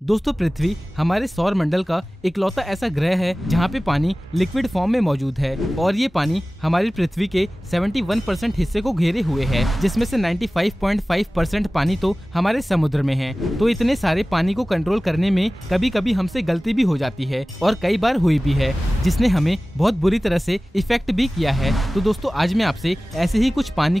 दोस्तों, पृथ्वी हमारे सौर मंडल का इकलौता ऐसा ग्रह है जहाँ पे पानी लिक्विड फॉर्म में मौजूद है और ये पानी हमारी पृथ्वी के 71 परसेंट हिस्से को घेरे हुए है, जिसमें से 95.5 परसेंट पानी तो हमारे समुद्र में है। तो इतने सारे पानी को कंट्रोल करने में कभी कभी हमसे गलती भी हो जाती है और कई बार हुई भी है। जिसने हमें बहुत बुरी तरह से इफ़ेक्ट भी किया है। तो दोस्तों, आज मैं आपसे ऐसे ही कुछ पानी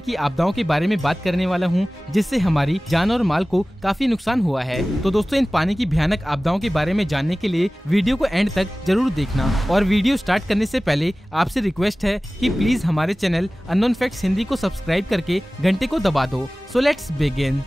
की आपदाओं के बारे में बात करने वाला हूँ, जिससे हमारी जान और माल को काफ़ी नुकसान हुआ है। तो दोस्तों, इन पानी की भयानक आपदाओं के बारे में जानने के लिए वीडियो को एंड तक ज़रूर देखना। और वीडियो स्टार्ट करने से पहले आपसे रिक्वेस्ट है कि प्लीज़ हमारे चैनल अनोन फैक्ट्स हिंदी को सब्सक्राइब करके घंटे को दबा दो। So let's begin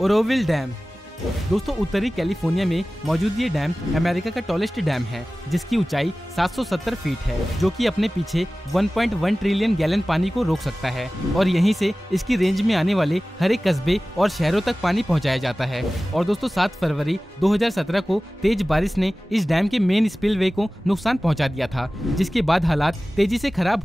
Oroville dam दोस्तों, उत्तरी कैलिफ़ोर्निया में मौजूद ये डैम अमेरिका का टॉलेस्ट डैम है, जिसकी ऊंचाई 770 फीट है, जो कि अपने पीछे 1.1 ट्रिलियन गैलन पानी को रोक सकता है और यहीं से इसकी रेंज में आने वाले हर एक कस्बे और शहरों तक पानी पहुँचाया जाता है। और दोस्तों 7 फरवरी 2017 को तेज बारिश ने इस डैम के मेन स्पिलवे को नुकसान पहुँचा दिया था, जिसके बाद हालात तेज़ी ऐसी खराब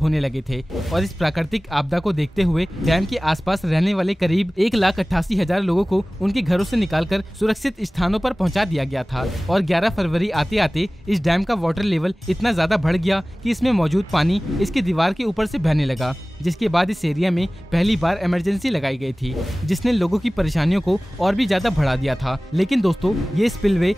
होने लगे थे। और इस प्राकृतिक आपदा को देखते हुए डैम के आस रहने वाले करीब एक लाख अट्ठासी हज़ार लोगों को उनके घरों से निकालकर सुरक्षित स्थानों पर पहुँचा दिया गया था। और 11 फरवरी आते आते इस डैम का वाटर लेवल इतना ज़्यादा बढ़ गया कि इसमें मौजूद पानी इसकी दीवार के ऊपर से बहने लगा, जिसके बाद इस एरिया में पहली बार इमरजेंसी लगाई गई थी, जिसने लोगों की परेशानियों को और भी ज़्यादा बढ़ा दिया था। लेकिन दोस्तों, ये स्पिलवे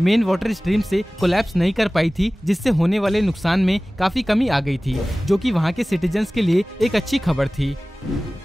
मेन वाटर स्ट्रीम से कोलैप्स नहीं कर पाई थी, जिससे होने वाले नुकसान में काफ़ी कमी आ गई थी, जो कि वहाँ के सिटीजन के लिए एक अच्छी खबर थी।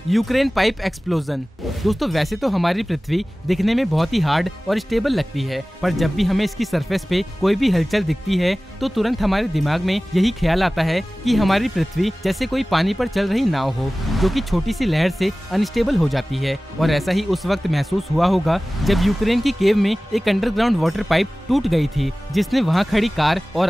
Ukraine pipe explosion. दोस्तों, वैसे तो हमारी पृथ्वी दिखने में बहुत ही हार्ड और स्टेबल लगती है, पर जब भी हमें इसकी सरफेस पे कोई भी हलचल दिखती है तो तुरंत हमारे दिमाग में यही ख्याल आता है कि हमारी पृथ्वी जैसे कोई पानी पर चल रही नाव हो, जो कि छोटी सी लहर से अनस्टेबल हो जाती है। और ऐसा ही उस वक्त महसूस हुआ होगा जब यूक्रेन की केव में एक अंडरग्राउंड वाटर पाइप टूट गई थी, जिसने वहाँ खड़ी कार और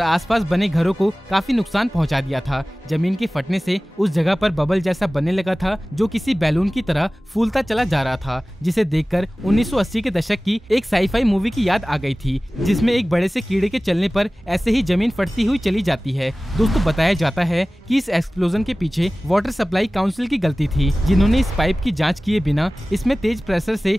आसपास बने घरों को काफ़ी नुकसान पहुँचा दिया था। ज़मीन के फटने से उस जगह पर बबल जैसा बनने लगा था जो किसी बैलून की तरह फूलता चला जा रहा था, जिसे देखकर 1980 के दशक की एक साईफाई मूवी की याद आ गई थी, जिसमें एक बड़े से कीड़े के चलने पर ऐसे ही ज़मीन फटती हुई चली जाती है। दोस्तों, बताया जाता है कि इस एक्सप्लोजन के पीछे वाटर सप्लाई काउंसिल की गलती थी, जिन्होंने इस पाइप की जाँच किए बिना इसमें तेज प्रेशर से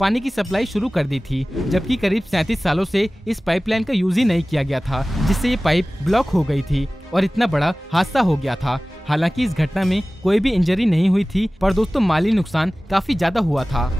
पानी की सप्लाई शुरू कर दी थी, जबकि करीब सैंतीस सालों से इस पाइपलाइन का यूज़ ही नहीं किया गया था, जिससे ये पाइप ब्लॉक हो गई थी और इतना बड़ा हादसा हो गया था। हालाँकि इस घटना में कोई भी इंजरी नहीं हुई थी, पर दोस्तों माली नुकसान काफ़ी ज़्यादा हुआ था।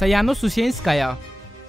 सयानो सुशेंस काया।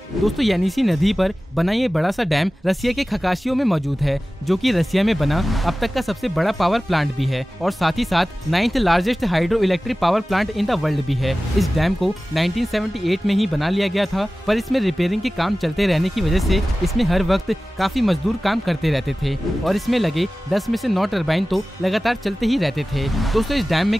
दोस्तों, यानीसी नदी पर बना ये बड़ा सा डैम रसिया के खकाशियों में मौजूद है, जो कि रसिया में बना अब तक का सबसे बड़ा पावर प्लांट भी है और साथ ही साथ ninth largest hydro electric power plant in the world भी है। इस डैम को 1978 में ही बना लिया गया था, पर इसमें रिपेयरिंग के काम चलते रहने की वजह से इसमें हर वक्त काफ़ी मजदूर काम करते रहते थे और इसमें लगे दस में से नौ टर्बाइन तो लगातार चलते ही रहते थे। दोस्तों, इस डैम में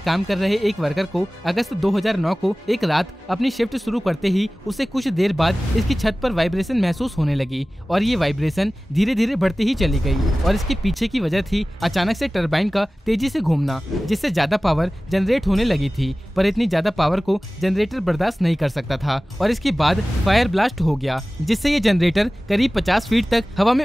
काम कर रहे एक वर्कर को अगस्त दो हज़ार नौ को एक रात अपनी शिफ्ट शुरू करते ही उसे कुछ देर बाद इसकी छत पर वाइब्रेशन महसूस होने लगी और ये वाइब्रेशन धीरे धीरे बढ़ती ही चली गई और इसके पीछे की वजह थी अचानक से टरबाइन का तेज़ी से घूमना, जिससे ज़्यादा पावर जनरेट होने लगी थी, पर इतनी ज़्यादा पावर को जनरेटर बर्दाश्त नहीं कर सकता था और इसके बाद फायर ब्लास्ट हो गया, जिससे ये जनरेटर करीब 50 फीट तक हवा में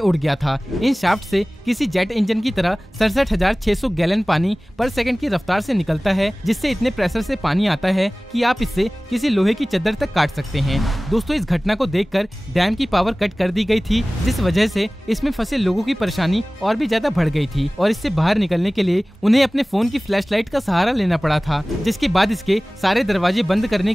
उड़ गया था। इन शाफ्ट से किसी जेट इंजन की तरह सड़सठ हज़ार छह सौ गैलन पानी पर सेकंड की रफ्तार से निकलता है, जिससे इतने प्रेशर से पानी आता है कि आप इससे किसी लोहे की चद्दर तक काट सकते हैं। दोस्तों, इस घटना को देखकर डैम की पावर कट कर दी गई थी, जिस वजह से इसमें फंसे लोगों की परेशानी और भी ज़्यादा बढ़ गई थी। और इससे बाहर निकलने के लिए उन्हें अपने फ़ोन की फ्लैशलाइट का सहारा लेना पड़ा था, जिसके बाद इसके सारे दरवाजे बंद करने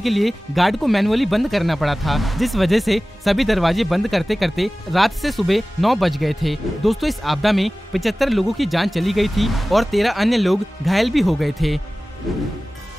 के लिए गार्ड को मैनुअली बंद करना पड़ा था, जिस वजह से सभी दरवाजे बंद करते करते रात से सुबह नौ बज गए थे। दोस्तों, इस आपदा में पचहत्तर लोगों की जान चली गई थी और तेरह अन्य लोग घायल भी हो गए थे।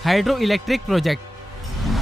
हाइड्रो इलेक्ट्रिक प्रोजेक्ट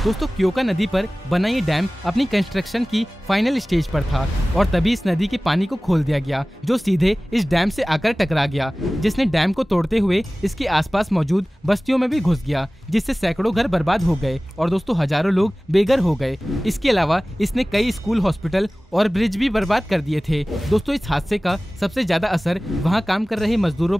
दोस्तों, क्योका नदी पर बना ये डैम अपनी कंस्ट्रक्शन की फाइनल स्टेज पर था और तभी इस नदी के पानी को खोल दिया गया, जो सीधे इस डैम से आकर टकरा गया, जिसने डैम को तोड़ते हुए इसके आसपास मौजूद बस्तियों में भी घुस गया, जिससे सैकड़ों घर बर्बाद हो गए और दोस्तों, हज़ारों लोग बेघर हो गए। इसके अलावा इसने कई स्कूल, हॉस्पिटल और ब्रिज भी बर्बाद कर दिए थे। दोस्तों, इस हादसे का सबसे ज़्यादा असर वहाँ काम कर रहे मजदूरों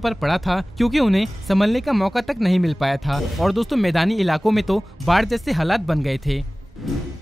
पर पड़ा था, क्योंकि उन्हें संभलने का मौका तक नहीं मिल पाया था। और दोस्तों, मैदानी इलाकों में तो बाढ़ जैसे हालात गए थे।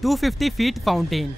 250 फीट फाउंटेन।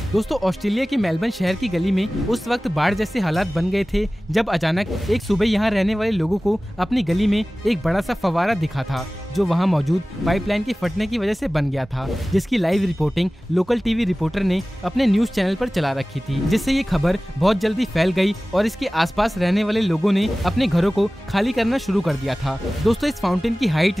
दोस्तों, ऑस्ट्रेलिया के मेलबर्न शहर की गली में उस वक्त बाढ़ जैसे हालात बन गए थे, जब अचानक एक सुबह यहाँ रहने वाले लोगों को अपनी गली में एक बड़ा सा फवारा दिखा था। जो वहाँ मौजूद पाइपलाइन के फटने की वजह से बन गया था, जिसकी live reporting local TV reporter ने अपने न्यूज़ चैनल पर चला रखी थी, जिससे ये खबर बहुत जल्दी फैल गई और इसके आसपास रहने वाले लोगों ने अपने घरों को खाली करना शुरू कर दिया था। दोस्तों, इस फाउंटेन की हाइट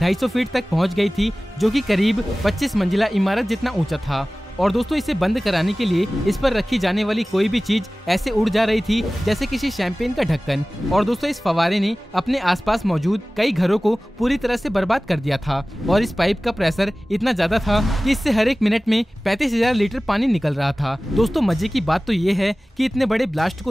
250 फीट तक पहुँच गई थी, जो कि करीब 25 मंजिला इमारत जितना ऊँचा था। और दोस्तों, इसे बंद कराने के लिए इस पर रखी जाने वाली कोई भी चीज़ ऐसे उड़ जा रही थी जैसे किसी शैंपेन का ढक्कन। और दोस्तों, इस फवारे ने अपने आसपास मौजूद कई घरों को पूरी तरह से बर्बाद कर दिया था। और इस पाइप का प्रेशर इतना ज़्यादा था कि इससे हर एक मिनट में पैंतीस हज़ार लीटर पानी निकल रहा था। दोस्तों, मज़े की बात तो ये है कि इतने बड़े ब्लास्ट को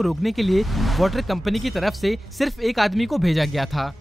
रोकने के लिए वाटर कंपनी की तरफ़ से सिर्फ़ एक आदमी को भेजा गया था।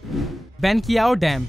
Banqiao dam.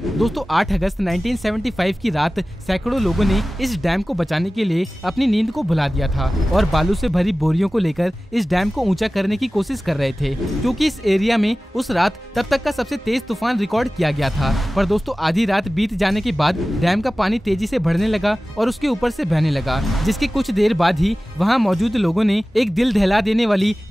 दोस्तों 8 अगस्त 1975 की रात सैकड़ों लोगों ने इस डैम को बचाने के लिए अपनी नींद को भुला दिया था और बालू से भरी बोरियों को लेकर इस डैम को ऊँचा करने की कोशिश कर रहे थे। क्योंकि इस एरिया में उस रात तब तक का सबसे तेज तूफ़ान रिकॉर्ड किया गया था। पर दोस्तों, आधी रात बीत जाने के बाद डैम का पानी तेज़ी से बढ़ने लगा और उसके ऊपर से बहने लगा, जिसके कुछ देर बाद ही वहाँ मौजूद लोगों ने एक दिल दहला देने वाली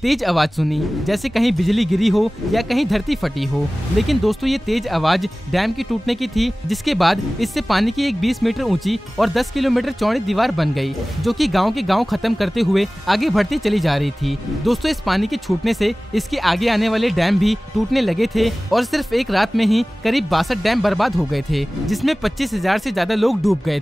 तेज आवाज़ सुनी, जैसे कहीं बिजली गिरी हो या कहीं धरती फटी हो। लेकिन दोस्तों, ये तेज आवाज़ डैम की टूटने की थी, जिसके बाद इससे पानी की एक 20 मीटर ऊँची और 10 किलोमीटर चौड़ी दीवार बन गई, जो कि गाँव के गाँव खत्म करते हुए आगे बढ़ती चली जा रही थी। दोस्तों, इस पानी के छूटने से इसके आगे आने वाले डैम भी टूटने लगे थे और सिर्फ़ एक रात में ही करीब बासठ डैम बर्बाद हो गए थे, जिसमें पच्चीस हज़ार से ज़्यादा लोग डूब गए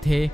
थे।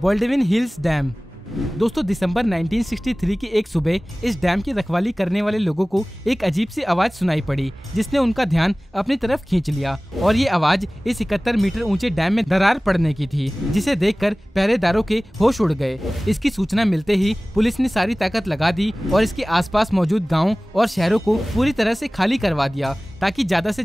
बोल्डविन हिल्स डैम दोस्तों, दिसंबर 1963 की एक सुबह इस डैम की रखवाली करने वाले लोगों को एक अजीब सी आवाज़ सुनाई पड़ी, जिसने उनका ध्यान अपनी तरफ़ खींच लिया और ये आवाज़ इस इकहत्तर मीटर ऊँचे डैम में दरार पड़ने की थी, जिसे देखकर पहरेदारों के होश उड़ गए। इसकी सूचना मिलते ही पुलिस ने सारी ताकत लगा दी और इसके आसपास मौजूद गाँव और शहरों को पूरी तरह से खाली करवा दिया। ताकि ज़्यादा से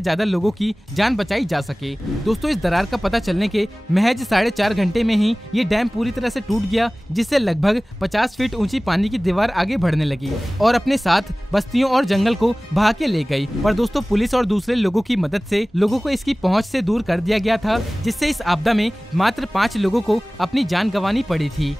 ज़्यादा लोगों की जान बचाई जा सके। दोस्तों, इस दरार का पता चलने के महज साढ़े चार घंटे में ही ये डैम पूरी तरह से टूट गया, जिससे लगभग 50 फीट ऊँची पानी की दीवार आगे बढ़ने लगी और अपने साथ बस्तियों और जंगल को बहा के ले गई। पर दोस्तों, पुलिस और दूसरे लोगों की मदद से लोगों को इसकी पहुँच से दूर कर दिया गया था, जिससे इस आपदा में मात्र पाँच लोगों को अपनी जान गंवानी पड़ी थी।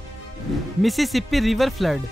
मिसिसिपी रिवर फ्लड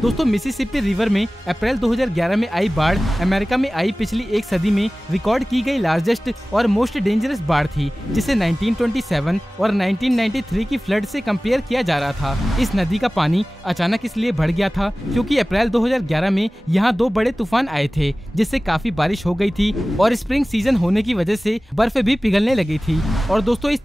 दोस्तों मिसिसिपी रिवर में अप्रैल 2011 में आई बाढ़, अमेरिका में आई पिछली एक सदी में रिकॉर्ड की गई लार्जेस्ट और मोस्ट डेंजरस बाढ़ थी, जिसे 1927 और 1993 की फ्लड से कंपेयर किया जा रहा था। इस नदी का पानी अचानक इसलिए बढ़ गया था क्योंकि अप्रैल 2011 में यहाँ दो बड़े तूफ़ान आए थे, जिससे काफ़ी बारिश हो गई थी और स्प्रिंग सीज़न होने की वजह से बर्फ़ भी पिघलने लगी थी। और दोस्तों, इस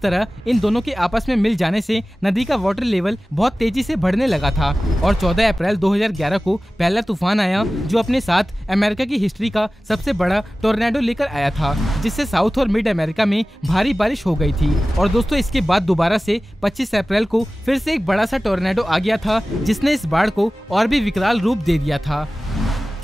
तरह इन दोनों के आपस में मिल जाने से नदी का वाटर लेवल बहुत तेज़ी से बढ़ने लगा था और चौदह अप्रैल दो 2011 को पहला तूफ़ान आया, जो अपने साथ अमेरिका की हिस्ट्री का सबसे बड़ा टोर्नेडो लेकर आया था, जिससे साउथ और मिड अमेरिका में भारी बारिश हो गई थी। और दोस्तों, इसके बाद दोबारा से 25 अप्रैल को फिर से एक बड़ा सा टोर्नेडो आ गया था, जिसने इस बाढ़ को और भी विकराल रूप दे दिया था।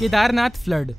केदारनाथ फ्लड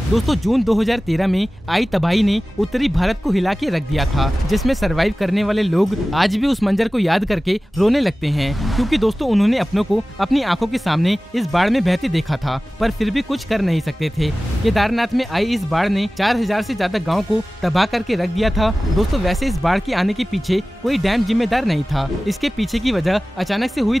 दोस्तों, जून 2013 में आई तबाही ने उत्तरी भारत को हिला के रख दिया था, जिसमें सरवाइव करने वाले लोग आज भी उस मंजर को याद करके रोने लगते हैं। क्योंकि दोस्तों, उन्होंने अपनों को अपनी आँखों के सामने इस बाढ़ में बहते देखा था, पर फिर भी कुछ कर नहीं सकते थे। केदारनाथ में आई इस बाढ़ ने चार हज़ार ऐसी ज़्यादा गाँव को तबाह करके रख दिया था। दोस्तों, वैसे इस बाढ़ के आने के पीछे कोई डैम जिम्मेदार नहीं था। इसके पीछे की वजह अचानक से हुई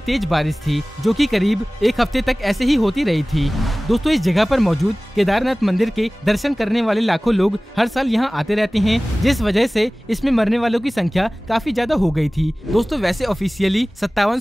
तेज बारिश थी, जो कि करीब एक हफ़्ते तक ऐसे ही होती रही थी। दोस्तों, इस जगह पर मौजूद केदारनाथ मंदिर के दर्शन करने वाले लाखों लोग हर साल यहाँ आते रहते हैं, जिस वजह से इसमें मरने वालों की संख्या काफ़ी ज़्यादा हो गई थी। दोस्तों, वैसे ऑफिशियली सत्तावन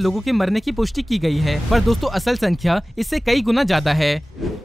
लोगों के मरने की पुष्टि की गई है, पर दोस्तों, असल संख्या इससे कई गुना ज़्यादा है।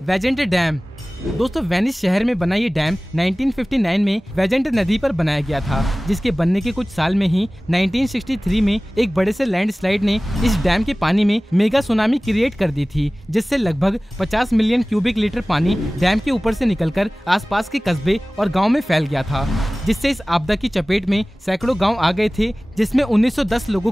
वेजेंट डैम दोस्तों, वेनिस शहर में बना ये डैम 1959 में वेजेंट नदी पर बनाया गया था, जिसके बनने के कुछ साल में ही 1963 में एक बड़े से लैंडस्लाइड ने इस डैम के पानी में मेगा सुनामी क्रिएट कर दी थी, जिससे लगभग 50 मिलियन क्यूबिक लीटर पानी डैम के ऊपर से निकलकर आसपास के कस्बे और गाँव में फैल गया था। जिससे इस आपदा की चपेट में सैकड़ों गाँव आ गए थे, जिसमें 1910 लोगों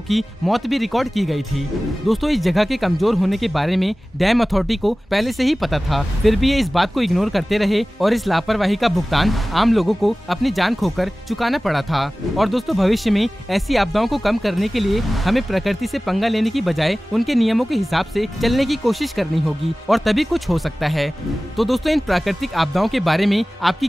की मौत भी रिकॉर्ड की गई थी। दोस्तों, इस जगह के कमज़ोर होने के बारे में डैम अथॉरिटी को पहले से ही पता था। फिर भी ये इस बात को इग्नोर करते रहे और इस लापरवाही का भुगतान आम लोगों को अपनी जान खोकर चुकाना पड़ा था। और दोस्तों, भविष्य में ऐसी आपदाओं को कम करने के लिए हमें प्रकृति से पंगा लेने की बजाय उनके नियमों के हिसाब से चलने की कोशिश करनी होगी और तभी कुछ हो सकता है। तो दोस्तों, इन प्राकृतिक आपदाओं के बारे में आपकी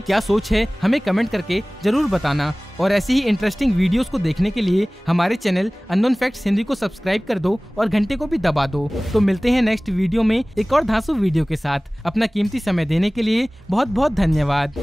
क्या सोच है, हमें कमेंट करके ज़रूर बताना और ऐसी ही इंटरेस्टिंग वीडियोस को देखने के लिए हमारे चैनल अनोन फैक्ट्स हिंदी को सब्सक्राइब कर दो और घंटे को भी दबा दो। तो मिलते हैं नेक्स्ट वीडियो में एक और धांसू वीडियो के साथ। अपना कीमती समय देने के लिए बहुत बहुत धन्यवाद।